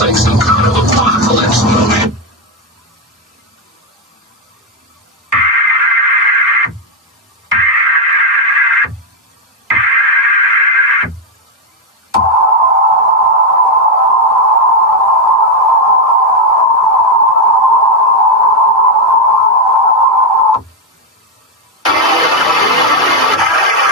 sechsten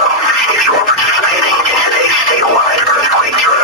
Bureau is your participating in today's statewide earthquake drill.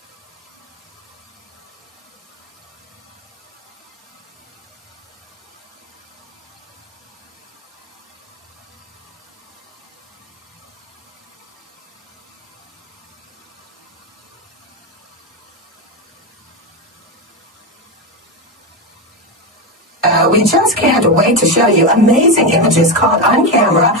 Uh, we just can't wait to show you amazing images caught on camera.